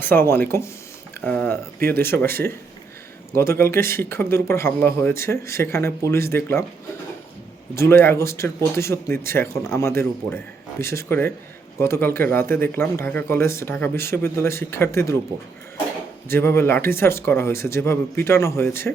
আসসালামু আলাইকুম। প্রিয় দেশবাসী, গতকালকে শিক্ষকদের উপর হামলা হয়েছে, সেখানে পুলিশ দেখলাম জুলাই আগস্টের প্রতিশোধ নিচ্ছে এখন আমাদের উপরে। বিশেষ করে গতকালকে রাতে দেখলাম ঢাকা কলেজ, ঢাকা বিশ্ববিদ্যালয়ের শিক্ষার্থীদের উপর যেভাবে লাঠিচার্জ করা হয়েছে, যেভাবে পিটানো হয়েছে,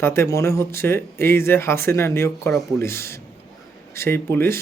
তাতে মনে হচ্ছে এই যে হাসিনা নিয়োগ করা পুলিশ, সেই পুলিশ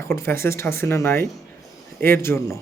এখন ফ্যাসিস্ট হাসিনা নাই, এর জন্য।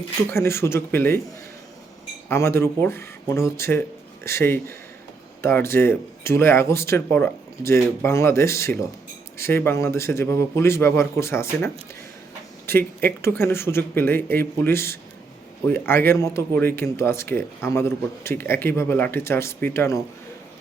একটুখানি সুযোগ পেলেই আমাদের উপর মনে হচ্ছে সেই তার যে জুলাই আগস্টের পর যে বাংলাদেশ ছিল, সেই বাংলাদেশে যেভাবে পুলিশ ব্যবহার করছে হাসিনা, ঠিক একটুখানি সুযোগ পেলেই এই পুলিশ ওই আগের মতো করেই কিন্তু আজকে আমাদের উপর ঠিক একইভাবে লাঠিচার্জ পিটানো,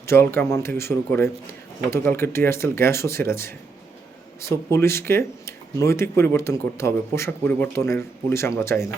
জল কামান থেকে শুরু করে গতকালকে টিয়ারসেল গ্যাসও ছেড়েছে। সো পুলিশকে নৈতিক পরিবর্তন করতে হবে, পোশাক পরিবর্তনের পুলিশ আমরা চাই না।